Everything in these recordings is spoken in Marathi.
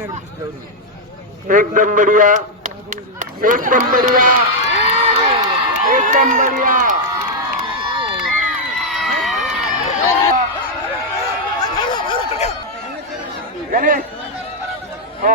एकदम बढ़िया एकदम बढ़िया एकदम बढ़िया। गणेश हो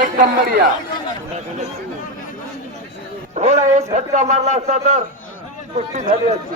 एकदम बढ़िया। थोडा एक झटका मारला असता तर कुस्ती झाली असती.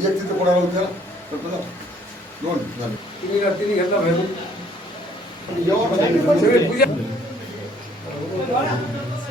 एक तिथे कोणाला होत्या तर तुला दोन झाले तिन्ही तिन्ही घेतला बाहेरून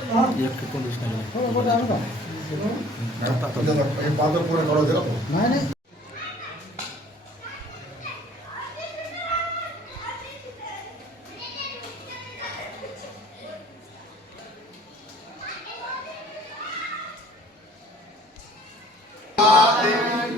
सगळे पूजा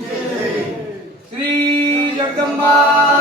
हे श्री जगदंबा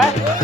काय?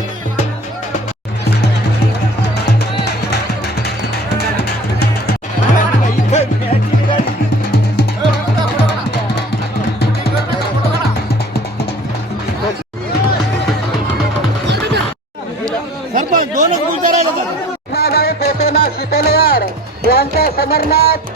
यांच्या समरनाथ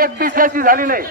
एकतीस झाली नाही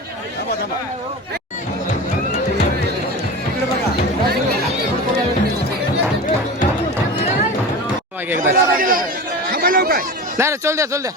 नाही चल द्या चल द्या.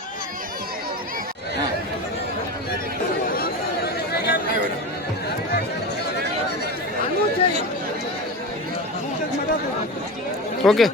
ओके.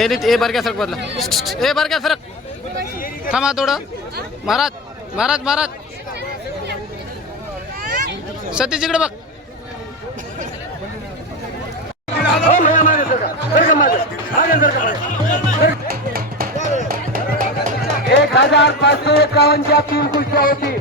ए ए बारक्या सरक बदला ए बारक्या सरक. थांबा थोडं. महाराज महाराज महाराज. सतीश इकडे बघ. हजार पाचशे एकावन्नच्या तीन कुस्त्या होती.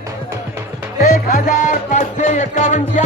एक हजार पाचशे एकावन्नच्या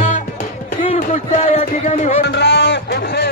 तीन कुस्त्या या ठिकाणी होनराव खोपसे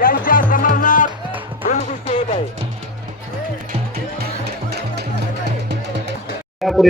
यांच्या समरनात दोन कुस्ती येत आहे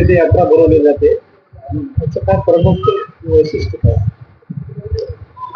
ते यात्रा भरवली जाते. त्याचं काय प्रमुख वैशिष्ट्य काय?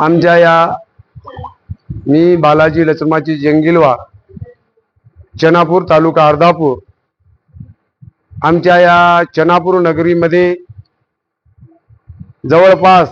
आमच्या या मी बालाजी लचमाची जंगिलवा चनापूर तालुका अर्धापूर आमच्या या चनापूर नगरीमध्ये जवळपास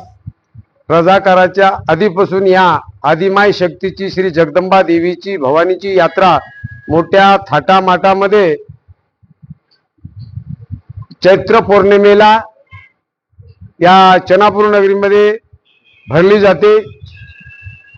रजाकाराच्या आधीपासून या आदिमाय शक्तीची श्री जगदंबा देवीची भवानीची यात्रा मोठ्या थाटामाटामध्ये चैत्र पौर्णिमेला या चनापूर नगरीमध्ये भरली जाते.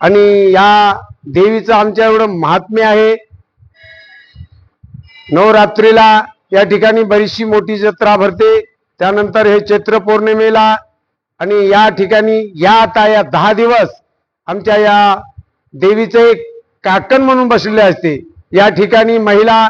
आणि या देवीचं आमच्या एवढं महात्म्य आहे. नवरात्रीला या ठिकाणी बरीचशी मोठी जत्रा भरते. त्यानंतर हे चैत्र पौर्णिमेला आणि या ठिकाणी या आता या दहा दिवस आमच्या या देवीचं एक काकण म्हणून बसलेले असते. या ठिकाणी महिला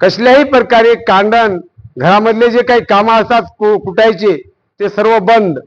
कसल्याही प्रकारे कांडण घरामधले जे काही कामं असतात कु- कुटायचे ते सर्व बंद.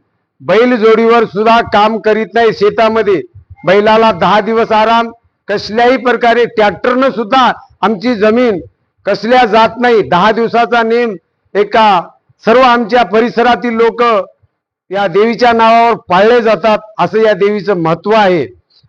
बैल जोडीवर सुद्धा काम करीत नाही शेतामध्ये. बैलाला दहा दिवस आराम कसल्याही प्रकारे ट्रॅक्टरनं सुद्धा आमची जमीन कसल्या जात नाही. दहा दिवसाचा नेम एका सर्व आमच्या परिसरातील लोक या देवीच्या नावावर पाळले जातात असं या देवीचं महत्त्व आहे.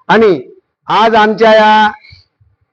आणि आज आमच्या या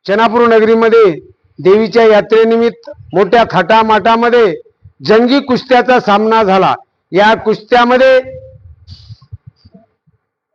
चनापूर नगरीमध्ये देवीच्या यात्रेनिमित्त मोठ्या थाटामाटामध्ये जंगी कुस्त्याचा सामना झाला. या कुस्त्यामध्ये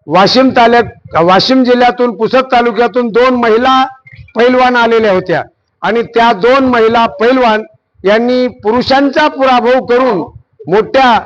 वाशिम तालुक वाशिम जिल्ह्यातून पुसद तालुक्यातून दोन महिला पैलवान आलेल्या होत्या. आणि त्या दोन महिला पैलवान यांनी पुरुषांचा पराभव करून मोठ्या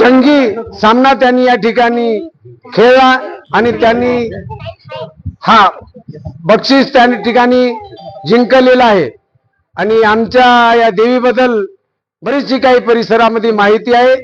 जंगी सामना त्यांनी या ठिकाणी खेळला आणि त्यांनी हा बक्षीस त्या ठिकाणी जिंकलेलं आहे. आणि आमच्या या देवीबद्दल बरीचशी काही परिसरामध्ये माहिती आहे.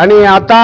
आणि आता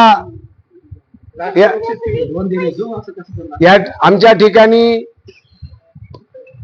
या- या आमच्या ठिकाणी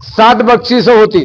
सात बक्षिस होती.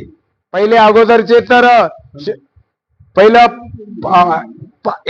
पहिले अगोदरचे तर पहिलं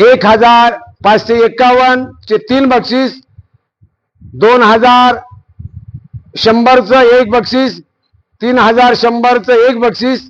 एक हजार पाचशे एक्कावन्न चे तीन बक्षीस दोन हजार शंभरचं एक बक्षीस तीन हजार शंभरचं एक बक्षीस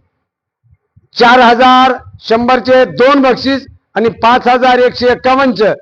चार हजार शंभरचे दोन बक्षीस आणि पाच हजार एकशे एक्कावन्नचं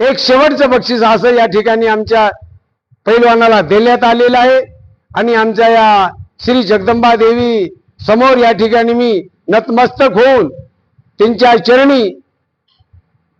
एक शेवटचं बक्षीस असं या ठिकाणी आमच्या पैलवानाला देण्यात आलेलं आहे आणि आमच्या या श्री जगदंबा देवी समोर या ठिकाणी मी नतमस्तक होऊन त्यांच्या चरणी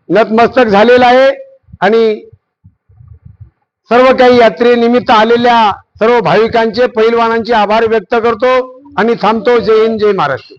नतमस्तक झालेलं आहे आणि सर्व काही यात्रेनिमित्त आलेल्या सर्व भाविकांचे पैलवानांचे आभार व्यक्त करतो आणि थांबतो. जय हिंद जय महाराष्ट्र.